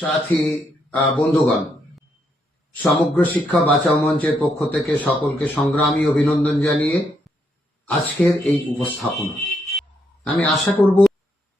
সাথী বন্ধুগণ, সমগ্র শিক্ষা বাঁচাও মঞ্চের পক্ষ থেকে সকলকে সংগ্রামী অভিনন্দন জানিয়ে আজকের এই উপস্থাপনা। আমি আশা করব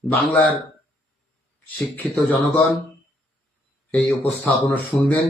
বাংলার শিক্ষিত জনগণ এই উপস্থাপনা শুনবেন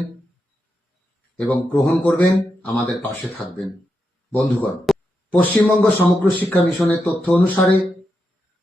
এবং গ্রহণ করবেন, আমাদের পাশে থাকবেন। বন্ধুগণ, পশ্চিমবঙ্গ সমগ্র শিক্ষা মিশনের তথ্য অনুসারে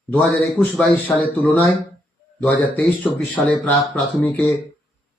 দু হাজার একুশ বাইশ সালের তুলনায় দু হাজার তেইশ চব্বিশ সালে প্রাক প্রাথমিকে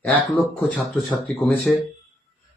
এক লক্ষ ছাত্রছাত্রী কমেছে।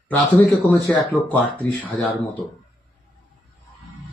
প্রাথমিকে কমেছে এক লক্ষ আটত্রিশ হাজার মতো।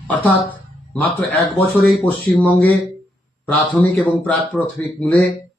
অর্থাৎ মাত্র এক বছরেই পশ্চিমবঙ্গে প্রাথমিক এবং প্রাক প্রাথমিক মিলে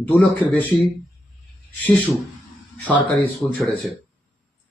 দু লক্ষের বেশি শিশু সরকারি স্কুল ছেড়েছে।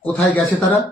কোথায় গেছে তারা?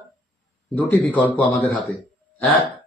দুটি বিকল্প আমাদের হাতে। এক,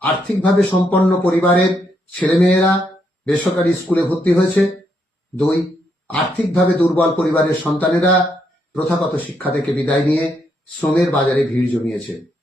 আর্থিকভাবে সম্পন্ন পরিবারের ছেলেমেয়েরা বেসরকারি স্কুলে ভর্তি হয়েছে। দুই, আর্থিকভাবে দুর্বল পরিবারের সন্তানেরা প্রথাগত শিক্ষা থেকে বিদায় নিয়ে শ্রমের বাজারে ভিড় জমিয়েছে।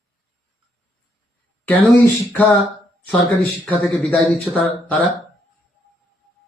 কেন এই শিক্ষা, সরকারি শিক্ষা থেকে বিদায় নিচ্ছে তারা-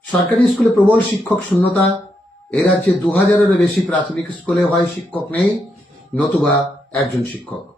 সরকারি স্কুলে প্রবল শিক্ষক শূন্যতা, এ রাজ্যে দু হাজারেরও বেশি প্রাথমিক স্কুলে হয় শিক্ষক নেই, নতুবা একজন শিক্ষক।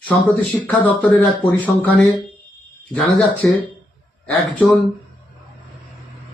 সম্প্রতি শিক্ষা দপ্তরের এক পরিসংখ্যানে জানা যাচ্ছে, একজন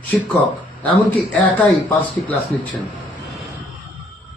শিক্ষক এমনকি একাই পাঁচটি ক্লাস নিচ্ছেন।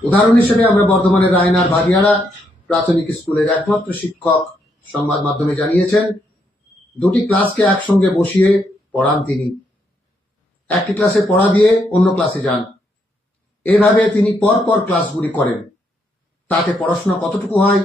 উদাহরণ হিসেবে আমরা বর্ধমানের রায়নার ভাগিয়ারা প্রাথমিক স্কুলের একমাত্র শিক্ষক সংবাদ মাধ্যমে জানিয়েছেন, দুটি ক্লাসকে একসঙ্গে বসিয়ে পড়ান তিনি। একটি ক্লাসে পড়া দিয়ে অন্য ক্লাসে যান। এভাবে তিনি পর পর ক্লাসগুলি করেন। তাতে পড়াশোনা কতটুকু হয়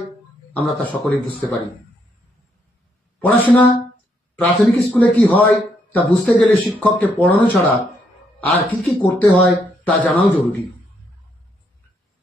আমরা তা সকলেই বুঝতে পারি। পড়াশোনা প্রাথমিক স্কুলে কি হয় তা বুঝতে গেলে শিক্ষককে পড়ানো ছাড়া আর কি কি করতে হয় তা জানাও জরুরি।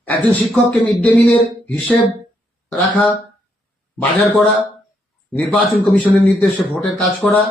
একজন শিক্ষককে মিড ডে মিলের হিসেব রাখা, বাজার করা, নির্বাচন কমিশনের নির্দেশে ভোটের কাজ করা,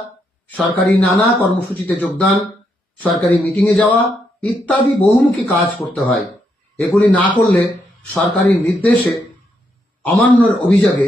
সরকারি নানা কর্মসূচিতে যোগদান, সরকারি মিটিংয়ে যাওয়া ইত্যাদি বহুমুখী কাজ করতে হয়। এগুলি না করলে সরকারি নির্দেশে অমান্যর অভিযোগে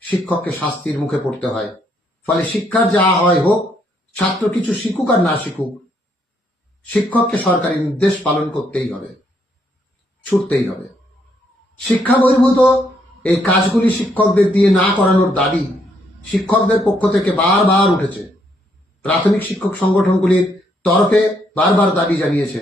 শিক্ষককে শাস্তির মুখে পড়তে হয়। ফলে শিক্ষার যা হয় হোক, ছাত্র কিছু শিখুক আর না শিখুক শিক্ষককে সরকারি নির্দেশ পালন করতেই হবে, ছুটতেই হবে। শিক্ষা বহির্ভূত, এই কাজগুলি শিক্ষকদের দিয়ে না করানোর দাবি শিক্ষকদের পক্ষ থেকে বারবার উঠেছে। প্রাথমিক শিক্ষক সংগঠনগুলির তরফে বারবার দাবি জানিয়েছে,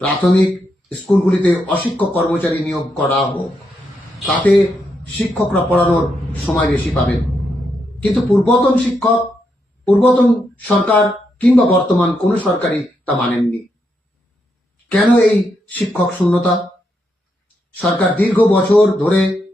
প্রাথমিক স্কুলগুলিতে অশিক্ষক কর্মচারী নিয়োগ করা হোক, তাতে শিক্ষকরা পড়ানোর সময় বেশি পাবেন। কিন্তু পূর্বতন শিক্ষক, পূর্বতন সরকার কিংবা বর্তমান কোন সরকারই তা মানেননি। কেন এই শিক্ষক শূন্যতা? সরকার দীর্ঘ বছর ধরে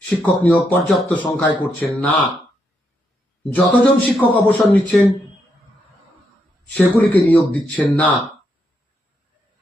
শিক্ষক নিয়োগ পর্যাপ্ত সংখ্যায় করছেন না। যতজন শিক্ষক অবসর নিচ্ছেন, সেগুলিকে নিয়োগ দিচ্ছেন না।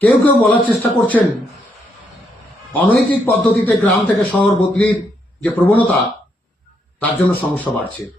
কেউ কেউ বলার চেষ্টা করছেন, অনৈতিক পদ্ধতিতে গ্রাম থেকে শহর বদলির যে প্রবণতা, তার জন্য সমস্যা বাড়ছে।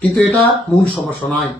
কিন্তু এটা মূল সমস্যা নয়।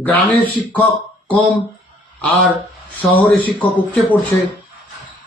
গ্রামের শিক্ষক কম আর শহরে শিক্ষক উপচে পড়ছে,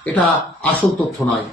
এটা আসল তথ্য নয়।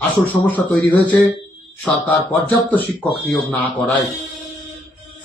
আসল সমস্যা তৈরি হয়েছে, সরকার পর্যাপ্ত শিক্ষক নিয়োগ না করায়।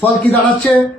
ফল কি দাঁড়াচ্ছে?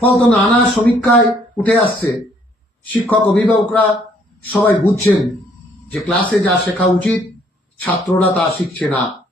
ফল তো নানা সমীক্ষায় উঠে আসছে। শিক্ষক, অভিভাবকরা সবাই বুঝছেন যে ক্লাসে যা শেখা উচিত, ছাত্ররা তা শিখছে না।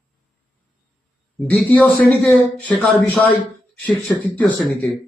দ্বিতীয় শ্রেণীতে শেখার বিষয় শিখছে তৃতীয় শ্রেণীতে।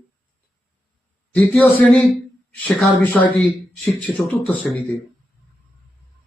তৃতীয় শ্রেণি শেখার বিষয়টি শিখছে চতুর্থ শ্রেণীতে।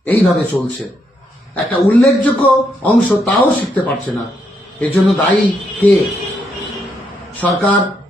এইভাবে চলছে। একটা উল্লেখযোগ্য অংশ তাও শিখতে পারছে না। এর জন্য দায়ী কে? সরকার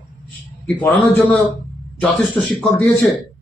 কি পড়ানোর জন্য যথেষ্ট শিক্ষক দিয়েছে?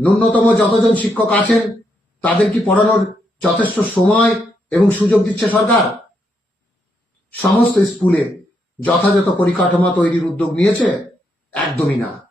ন্যূনতম যতজন শিক্ষক আছেন, তাদের কি পড়ানোর যথেষ্ট সময় এবং সুযোগ দিচ্ছে সরকার? সমস্ত স্কুলে যথাযথ পরিকাঠামো তৈরির উদ্যোগ নিয়েছে? একদমই না।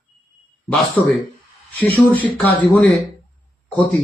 বাস্তবে শিশুর শিক্ষা জীবনে ক্ষতি।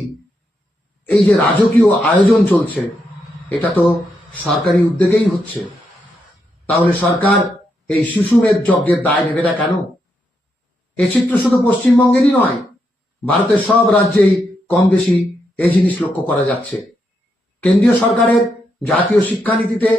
এই যে রাজকীয় আয়োজন চলছে, এটা তো সরকারি উদ্যোগেই হচ্ছে। তাহলে সরকার এই শিশুমেধ যজ্ঞের দায় নেবে না কেন? এ চিত্র শুধু পশ্চিমবঙ্গেরই নয়, ভারতের সব রাজ্যেই কম বেশি এই জিনিস লক্ষ্য করা যাচ্ছে। কেন্দ্রীয় সরকারের জাতীয় শিক্ষানীতিতে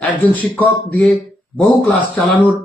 একজন শিক্ষক দিয়ে বহু ক্লাস চালানোর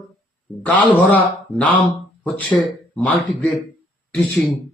গাল ভরা নাম হচ্ছে মাল্টিগ্রেড টিচিং,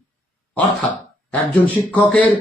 অর্থাৎ একজন শিক্ষকের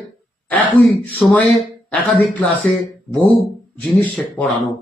একই সময়ে একাধিক ক্লাসে বহু জিনিস পড়ানো।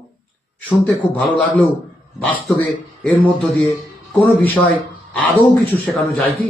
শুনতে খুব ভালো লাগলেও বাস্তবে এর মধ্য দিয়ে কোনো বিষয় আদৌ কিছু শেখানো যায় কি?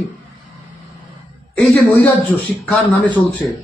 এই যে নৈরাজ্য শিক্ষার নামে চলছে,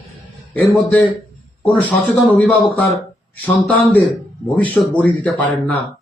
এর মধ্যে কোনো সচেতন অভিভাবক তার সন্তানদের ভবিষ্যৎ বলি দিতে পারেন না।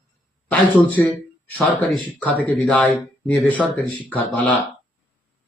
তাই চলছে সরকারি শিক্ষা থেকে বিদায় নিয়ে বেসরকারি শিক্ষার পালা।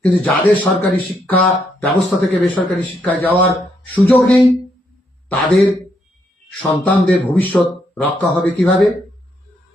কিন্তু যাদের সরকারি শিক্ষা ব্যবস্থা থেকে বেসরকারি শিক্ষায় যাওয়ার সুযোগ নেই, তাদের সন্তানদের ভবিষ্যৎ রক্ষা হবে কীভাবে?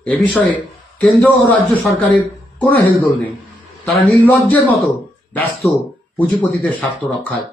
এ বিষয়ে কেন্দ্র ও রাজ্য সরকারের কোনো হেলদোল নেই। তারা নির্লজ্জের মতো ব্যস্ত পুঁজিপতিদের স্বার্থ রক্ষায়।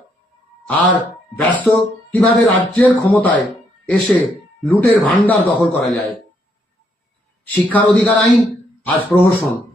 আর ব্যস্ত কীভাবে রাজ্যের ক্ষমতায় এসে লুটের ভান্ডার দখল করা যায়? শিক্ষার অধিকার আইন আজ প্রহসন।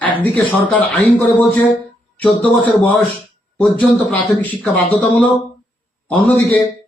একদিকে সরকার আইন করে বলছে, চোদ্দ বছর বয়স পর্যন্ত প্রাথমিক শিক্ষা বাধ্যতামূলক। অন্যদিকে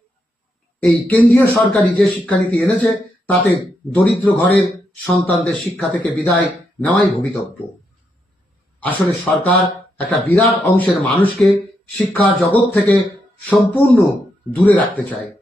এই কেন্দ্রীয় সরকারি যে শিক্ষানীতি এনেছে, তাতে দরিদ্র ঘরের সন্তানদের শিক্ষা থেকে বিদায় নেওয়াই ভবিতব্য। আসলে সরকার একটা বিরাট অংশের মানুষকে শিক্ষা জগৎ থেকে সম্পূর্ণ দূরে রাখতে চায়।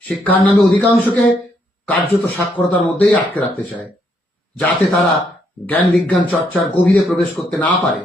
শিক্ষার নামে অধিকাংশকে কার্যত সাক্ষরতার মধ্যেই আটকে রাখতে চায়। যাতে তারা জ্ঞান বিজ্ঞান চর্চার গভীরে প্রবেশ করতে না পারে।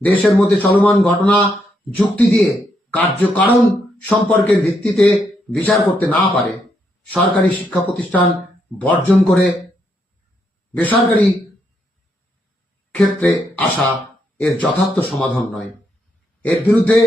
দেশের মধ্যে চলমান ঘটনা, যুক্তি দিয়ে কার্যকারণ সম্পর্কের ভিত্তিতে বিচার করতে না পারে, সরকারি শিক্ষা প্রতিষ্ঠান বর্জন করে বেসরকারি ক্ষেত্রে আসা এর যথার্থ সমাধান নয়। এর বিরুদ্ধে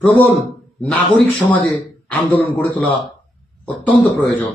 প্রবল নাগরিক সমাজে আন্দোলন গড়ে তোলা অত্যন্ত প্রয়োজন।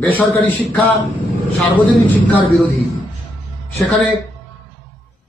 বেসরকারি শিক্ষা সার্বজনীন শিক্ষার বিরোধী সেখানে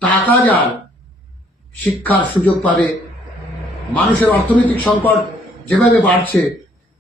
টাকা যার শিক্ষার সুযোগ পাবে, মানুষের অর্থনৈতিক সংকট যেভাবে বাড়ছে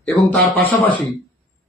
এবং তার পাশাপাশি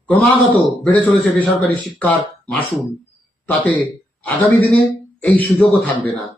ক্রমাগত বেড়ে চলেছে বেসরকারি শিক্ষার মাসুল, তাতে আগামী দিনে এই সুযোগও থাকবে না।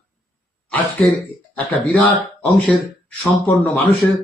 আজকের একটা বিরাট অংশের সম্পন্ন মানুষের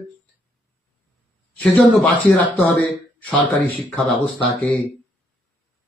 সেজন্য বাঁচিয়ে রাখতে হবে সরকারি শিক্ষা ব্যবস্থাকে।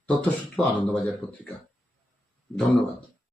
তথ্যসূত্র, আনন্দবাজার পত্রিকা। ধন্যবাদ।